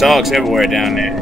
Dogs everywhere down there.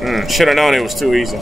Mm, Should have known it was too easy.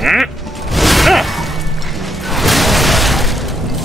Mm. Ah.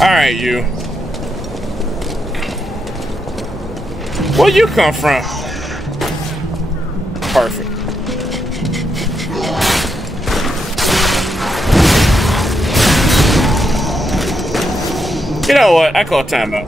All right, you. Where you come from? Perfect. You know what? I call timeout.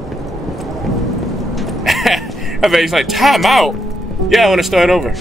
I bet he's like, timeout? Yeah, I want to start over.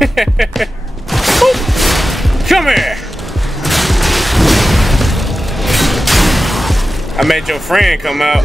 Come here! I made your friend come out.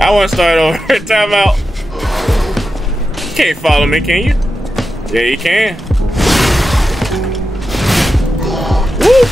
I want to start over. Time out. Can't follow me, can you? Yeah, you can. Woo!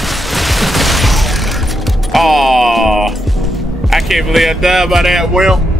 Aww. I can't believe I died by that wimp.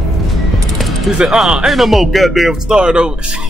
He said, uh, ain't no more goddamn start over.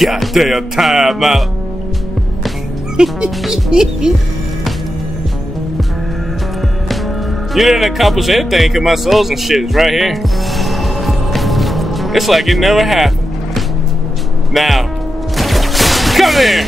goddamn time out. you didn't accomplish anything because my souls and shit is right here. It's like it never happened. Now, come here.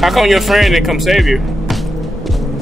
How come your friend didn't come save you?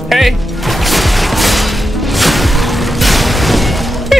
Hey.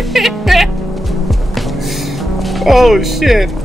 oh shit.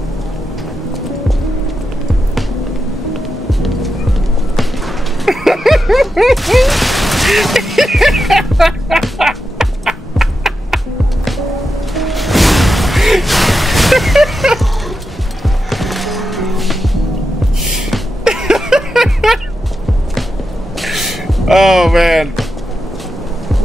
oh man.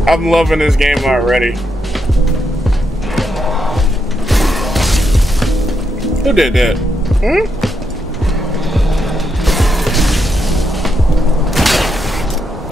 I'm loving this game already. Who did that? Hmm?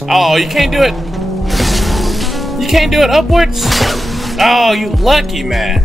Oh, you can't do it. You can't do it upwards? Oh, you lucky man.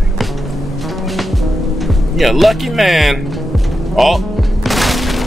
You're a lucky man. Oh,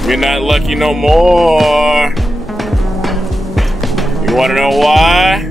you're not lucky no more. You wanna know why?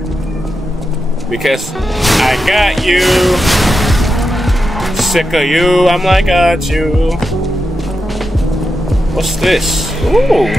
Because I got you. Sick of you, I'm like, uh, got you. What's this? Ooh.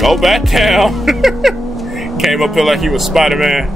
Go back down. Came up here like he was Spider-Man.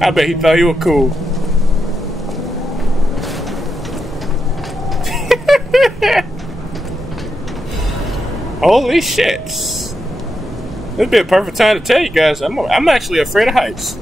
I bet he thought you were cool. Holy shit. This would be a perfect time to tell you guys, I'm, I'm actually afraid of heights.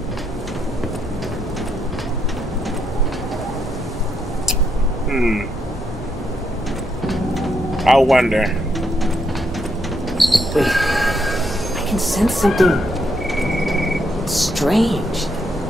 Hmm. I wonder. Wait, I can sense something strange.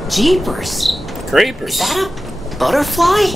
Jeepers. Creepers. Is that a butterfly?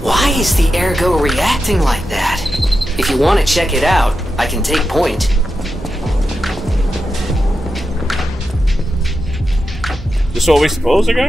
Why is the ergo reacting like that? If you want to check it out, I can take point. This where we supposed to go?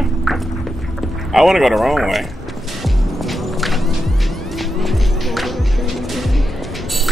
I want to go the wrong way.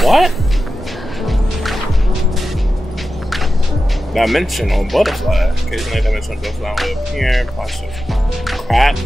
What? Dimension on butterfly. Occasionally dimension butterfly will appear. Positive crap.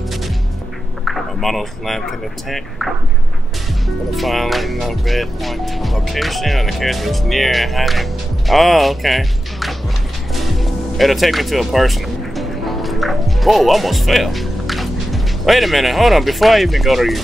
A model's lamp can attack. Butterfly lightning on red point location on the character is near and hiding. Oh, okay. It'll take me to a person. Whoa, almost fell. Wait a minute, hold on, before I even go to you.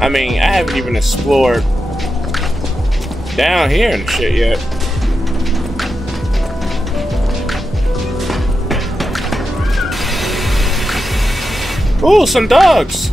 I mean, I haven't even explored down here and shit yet. Ooh, some dogs.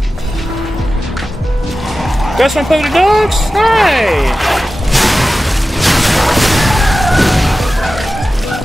Play with the dogs? Nice.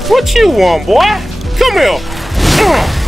What you want, boy? Come here.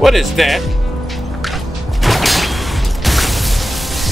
What is that?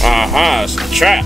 Uh-huh, it's a trap.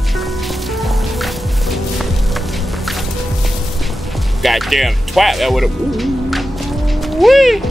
Goddamn twat, that would've... Wee!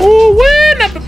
Ooh, wee, not the!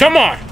Come on!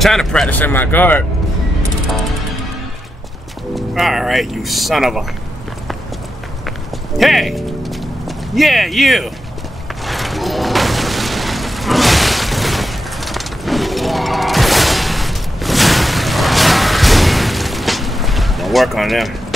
Trying to practice in my guard. Alright, you son of a. Hey! Yeah, you! I'll work on them.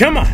Come on!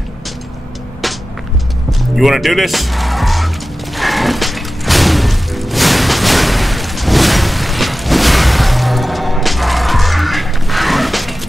You wanna do this?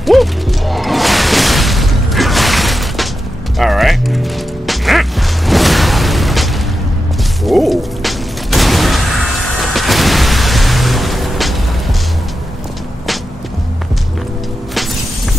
Woo! Alright. Hmm. Ooh.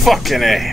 Fucking A.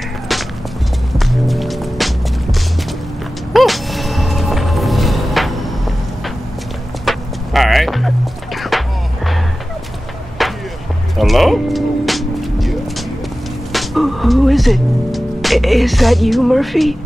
that you, Murphy?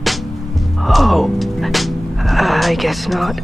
Oh, I guess not.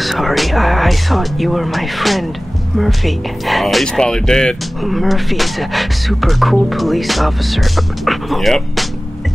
Sorry, I, I thought you were my friend, Murphy. Oh, he's probably dead. Murphy's a super cool police officer. Yep.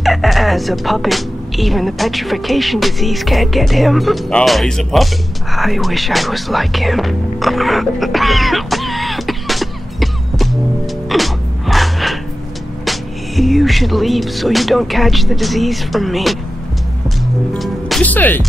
As a puppet, even the petrification disease can't get him. Oh, he's a puppet. I wish I was like him. You should leave so you don't catch the disease from me. You say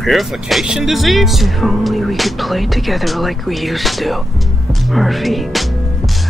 purification disease? If only we could play together like we used to. Murphy,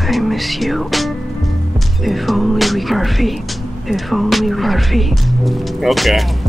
I miss you. If only we could. Murphy. If only we Murphy. Okay.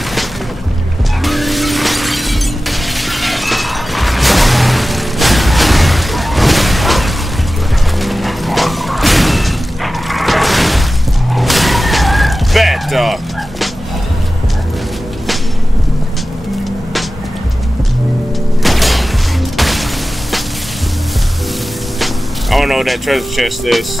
Don't know what that treasure chest is.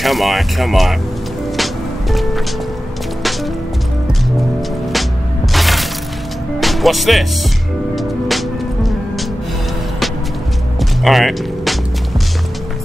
Come on, come on. What's this? Alright.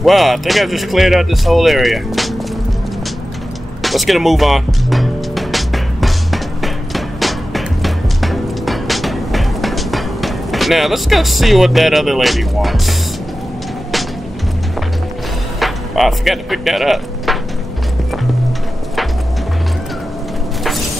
Well, I think I just cleared out this whole area. Let's get a move on. Now, let's go see what that other lady wants. Oh, I forgot to pick that up.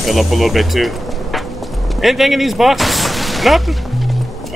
Fill up a little bit too. Anything in these boxes? Nothing?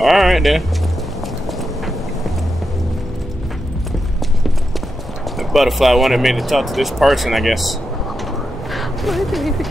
Alright then. The butterfly wanted me to talk to this person, I guess. My baby.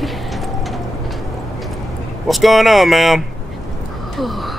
What's going on, ma'am? Oh,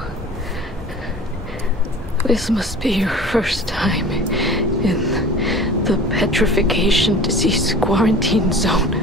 This must be your first time in the petrification disease quarantine zone.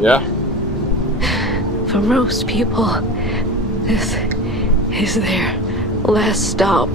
Yeah? For most people, this is their last stop.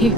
You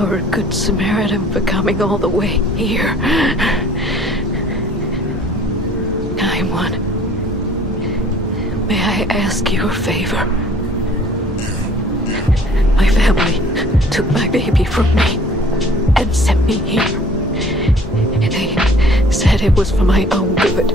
are a good Samaritan for coming all the way here. I'm one. May I ask you a favor? Family took my baby from me and sent me here. They said it was for my own good,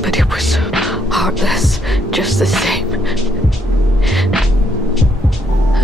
but it was heartless just the same.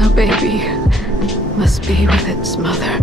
A baby must be with its mother.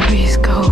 Please go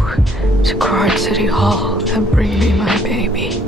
to Krat City Hall and bring me my baby.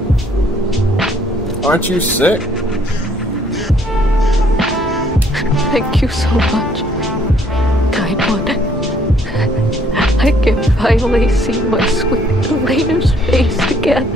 Aren't you sick? Thank you so much, kind one. I can finally see my sweet Elena's face again.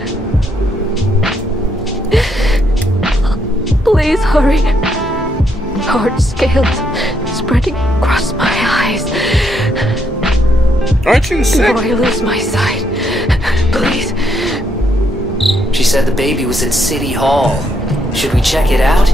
Please hurry. Hard scales spreading across my eyes. Aren't you sick? Before I lose my sight. Please. She said the baby was at City Hall. Should we check it out?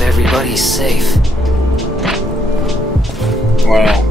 Hope everybody's safe. Wow.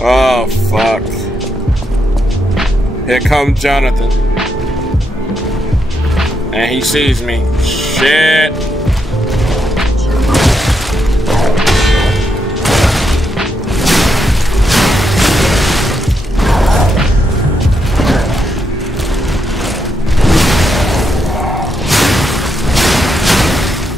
Oh, fuck. Here comes Jonathan. And he sees me. Shit.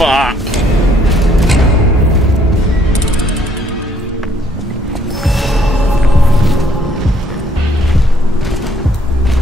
Fuck.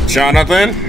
Jonathan?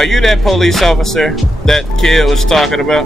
Are you that police officer that kid was talking about?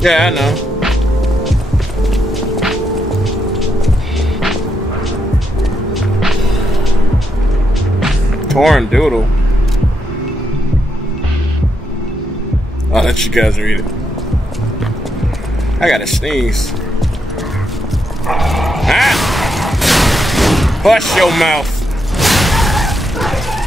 Yeah, I know. Torn doodle. I'll let you guys read it. I gotta sneeze. Ah! Hush your mouth.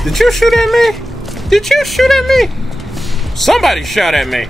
Did you shoot at me? Did you shoot at me? Somebody shot at me.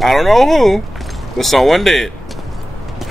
I don't know who, but someone did.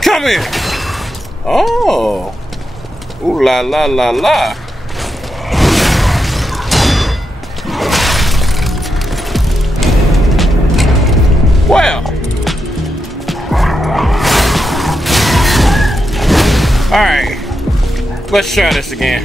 Come here. Oh. Ooh la la la la. Well. Alright. Let's try this again.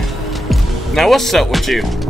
Now, what's up with you?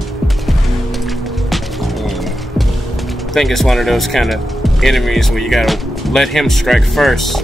Think it's one of those kind of enemies where you gotta let him strike first.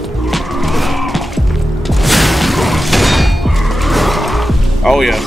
Oh, yeah.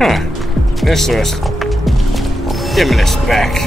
Huh. Interesting. Give me this back.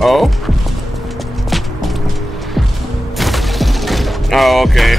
Oh? Oh, okay.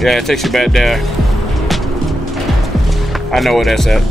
Yeah, it takes you back there. I know where that's at.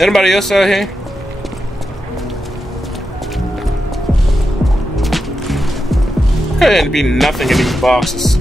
Anybody else out here? There ain't be nothing in these boxes.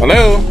Hello?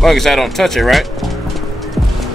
Long as I don't touch it, right?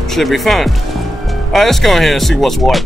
Should be fine. Alright, let's go in here and see what's what.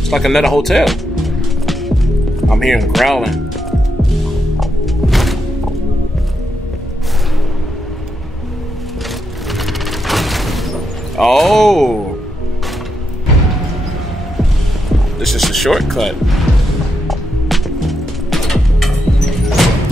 It's like another hotel. I'm hearing growling. Oh. This is a shortcut.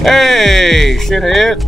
Hey, shithead.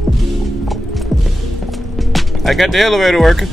I got the elevator working.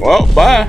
Well, bye.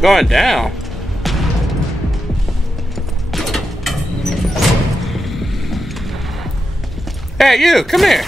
Going down. Hey, you, come here.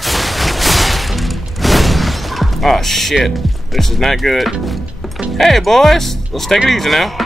Oh, shit. This is not good. Hey, boys. Let's take it easy now.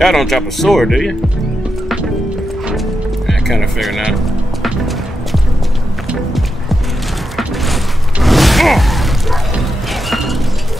Y'all don't drop a sword, do you? I kind of figure now.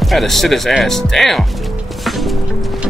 Had to sit his ass down.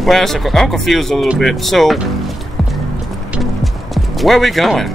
Well, so I'm confused a little bit. So, where are we going?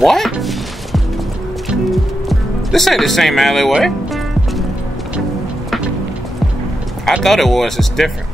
What? This ain't the same alleyway. I thought it was. It's different.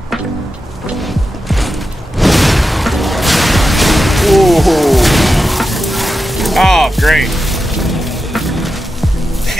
Ooh. Oh, great.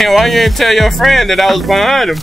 Why you didn't tell your friend that I was behind him?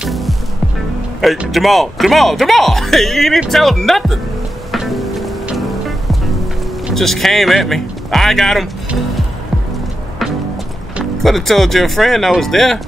Hey, Jamal, Jamal, Jamal! you didn't tell him nothing. Just came at me. I got him. Could have told your friend I was there.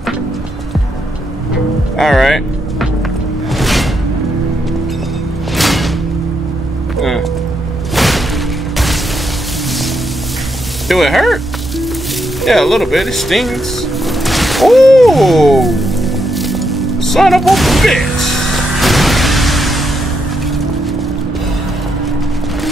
All right. Uh. Do it hurt? Yeah, a little bit. It stings. Ooh! Son of a bitch!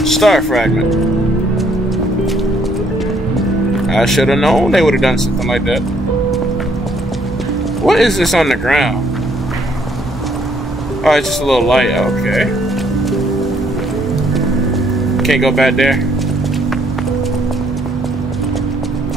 Star fragment. I should have known they would have done something like that. What is this on the ground? Oh, it's just a little light. Okay. Can't go back there.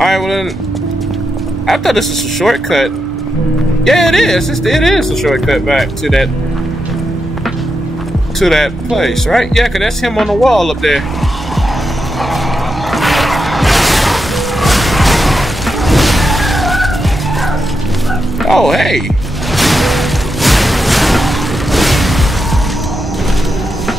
Alright, well then. I thought this was a shortcut. Yeah, it is. It's, it is a shortcut back to that to that place, right? Yeah, cause that's him on the wall up there. Oh, hey.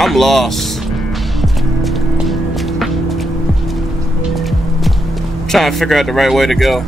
I'm lost. Trying to figure out the right way to go.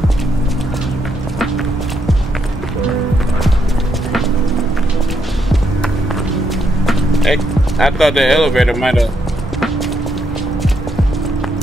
Hey, I thought the elevator might have.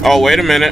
Oh, wait a minute.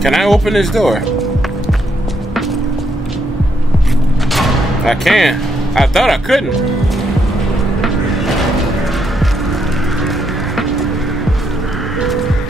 Can I open this door? I can. I thought I couldn't.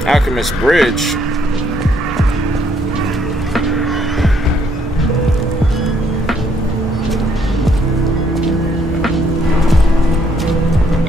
Alchemist Bridge.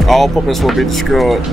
All puppets will be destroyed.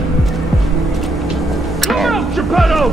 Come on, Geppetto!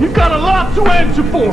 You've got a lot to answer for!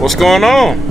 What's going on?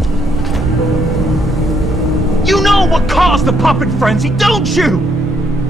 Know what caused the puppet frenzy, don't you?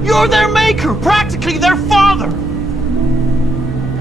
You're their maker, practically their father!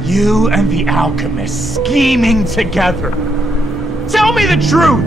You and the alchemist scheming together. Tell me the truth!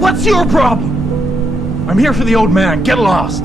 What's your problem? I'm here for the old man. Get lost.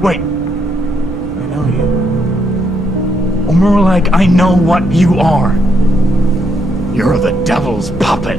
Wait. I know you. Or more like, I know what you are. You're the devil's puppet.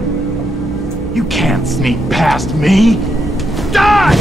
You can't sneak past me. Die!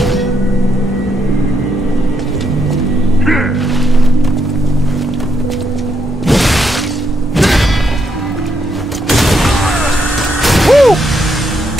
Woo!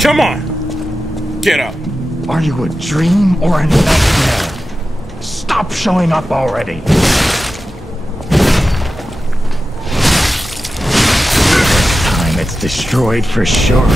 Come on. Get up. Are you a dream or a nightmare? stop showing up already? Time it's destroyed for sure.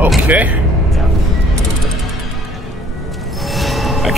Okay.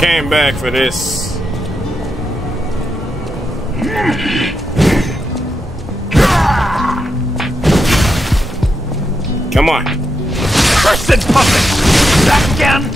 Came back for this. Come on. Cursed puppet! Back again?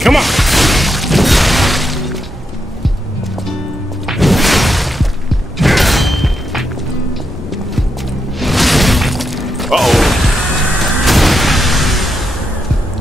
Come on.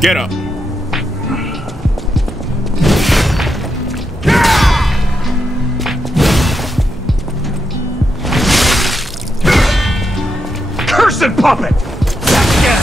Get up. Cursed puppet! Again?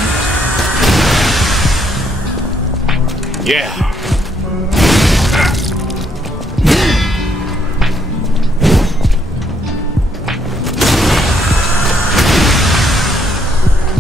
Yeah.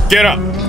Get up.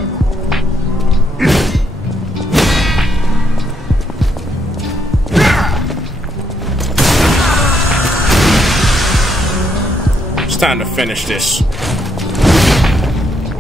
Time to finish this.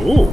Ooh.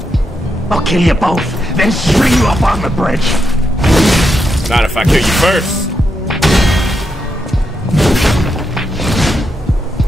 I'll kill you both, then string you up on the bridge. Not if I kill you first.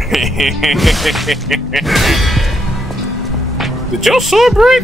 Did your sword break?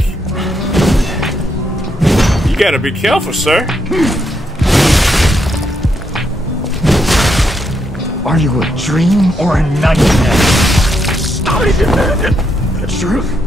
You gotta be careful, sir. Are you a dream or a nightmare? I demanded the truth. Now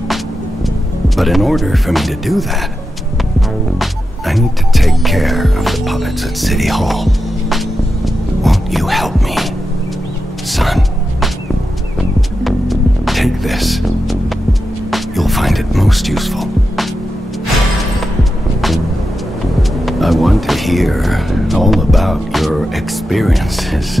experiences,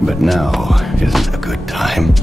but now isn't a good time.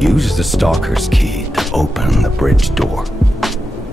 Use the Stalker's key to open the bridge door.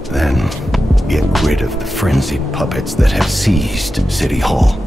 Then get rid of the frenzied puppets that have seized City Hall.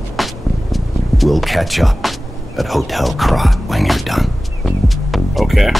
We'll catch up at Hotel Krat when you're done. Okay.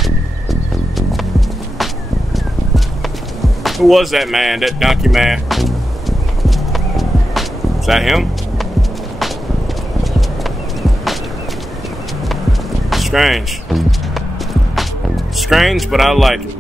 Who was that man? That donkey man? Is that him? Strange. Strange, but I like it.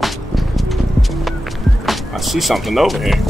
I see something over here.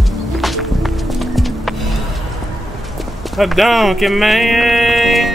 A donkey man.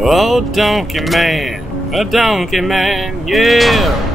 Oh, donkey man. A donkey man. Yeah.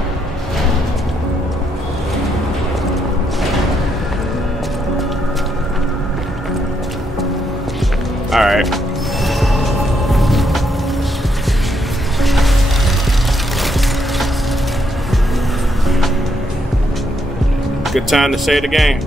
Good time to say it again.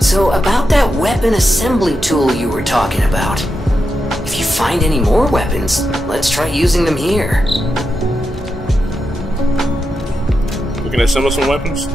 So, about that weapon assembly tool you were talking about. If you find any more weapons, let's try using them here. We can assemble some weapons.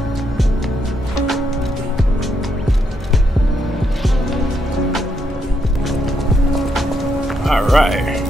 All right.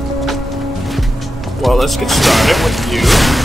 Well, let's get started with you.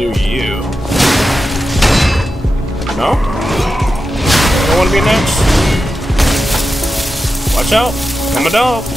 Do you. No? Don't want to be next? Watch out. I'm a dog.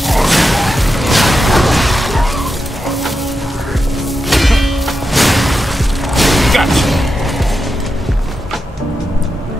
Gotcha.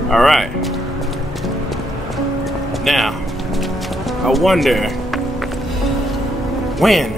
Alright. Now, I wonder when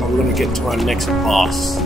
are we gonna get to our next boss?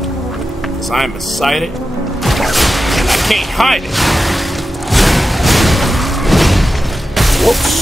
Because I'm excited and I can't hide it. Whoops.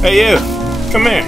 Hey you, come here.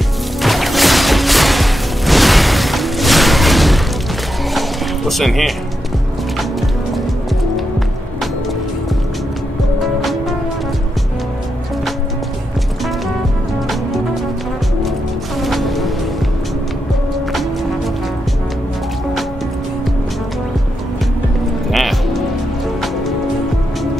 What's in here?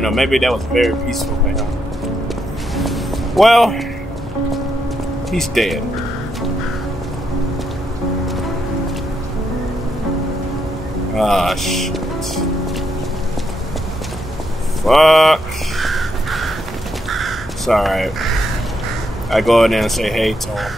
Do I, how do I know? Maybe that was very peaceful him. Well, he's dead. Ah, shit. Fuck. It's alright. I go in there and say hey to him.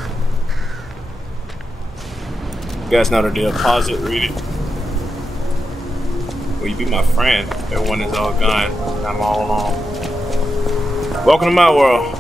You guys know the deal. Pause it, read it. Will you be my friend? Everyone is all gone. I'm all alone. Welcome to my world.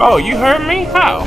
oh, you heard me? How?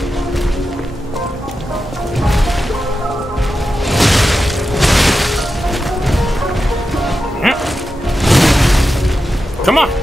Hmm. Come on.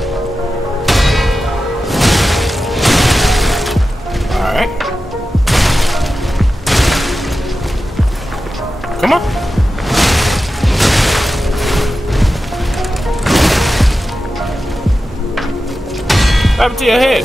Happened to your head?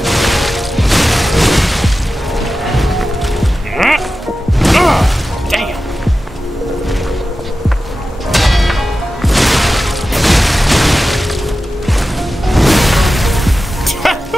Damn.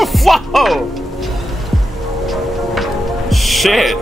Whoa! Shit.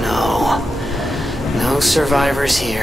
No. No survivors here.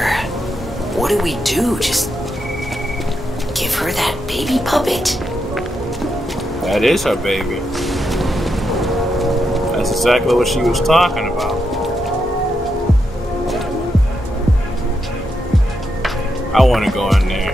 That is her baby. That's exactly what she was talking about. I want to go in there.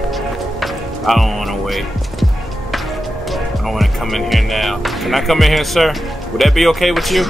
I don't want to wait. I don't want to come in here now. Can I come in here, sir? Would that be okay with you?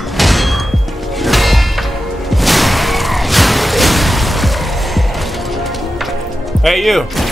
Hey, you.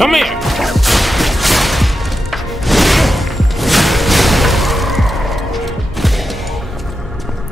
Come here.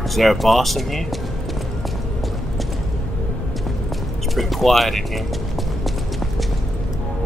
Is there a boss in here? It's pretty quiet in here.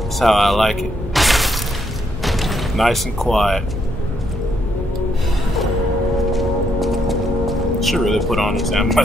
That's how I like it. Nice and quiet. Should really put on these ammo.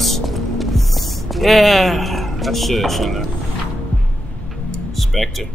Yeah, I should, shouldn't I? Spectre.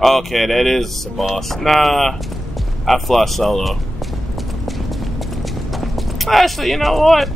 Okay, that is the boss. Nah, I fly solo. Actually, you know what?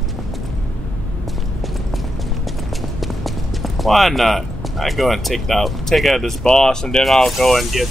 Why not? I go and take out take out this boss, and then I'll go and get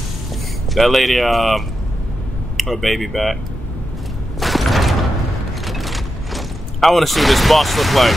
that lady um her baby back. I want to see what this boss look like.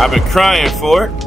I've been crying for it.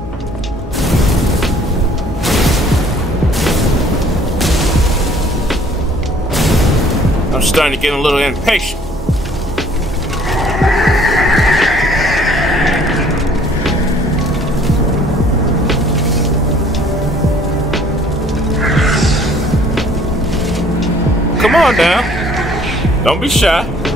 I'm starting to get a little impatient. Come on now. Don't be shy.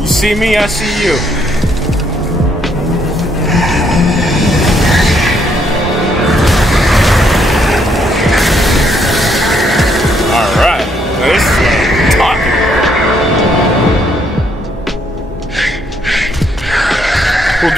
You see me, I see you.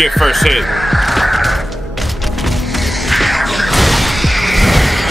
Get first hit?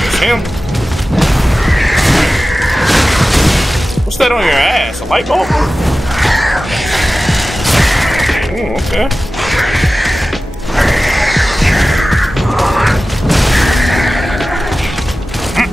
It's him. What's that on your ass? A light bulb? Ooh, okay. Hmm.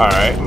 Alright.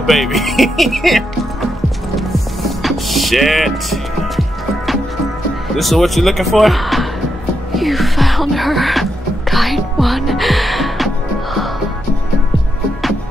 Get that lady her baby. Shit. This is what you're looking for? You found her, kind one.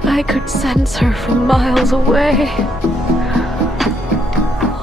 I could sense her from miles away.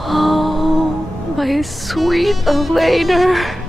Oh, my sweet Elena.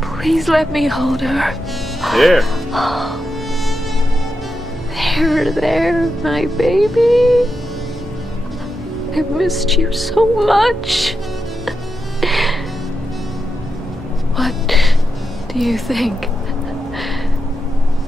Please let me hold her. Here. There, there, my baby. I missed you so much. What do you think?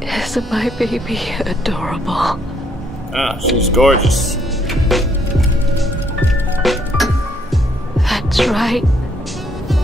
Isn't my baby adorable? Ah, she's gorgeous. That's right,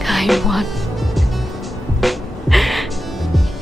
kind one.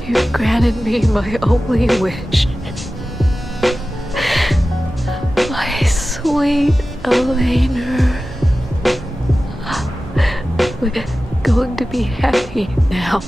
You've granted me my only wish. Sweet Elena. We're going to be happy now.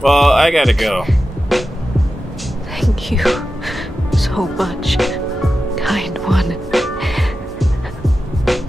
Well, I gotta go. Thank you so much, kind one.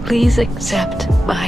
Please accept my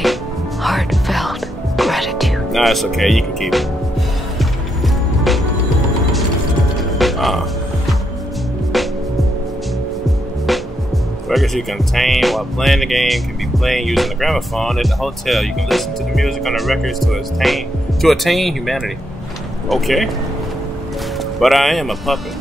heartfelt gratitude. Nah, it's okay. You can keep it. Ah. Records you contain while playing the game can be played using the gramophone at the hotel. You can listen to the music on the records to attain to attain humanity. Okay. But I am a puppet.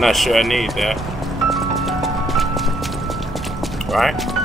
Not sure I need that. Right?